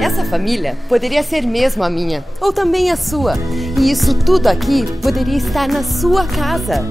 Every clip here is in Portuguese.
Essa família poderia ser mesmo a minha, ou também a sua. E isso tudo aqui poderia estar na sua casa.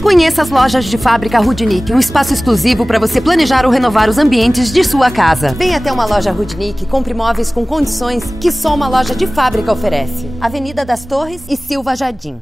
Conheça as lojas de fábrica Rudnick, um espaço exclusivo para você planejar ou renovar os ambientes de sua casa. Venha até uma loja Rudnick e compre móveis com condições que só uma loja de fábrica oferece. Avenida das Torres e Silva Jardim.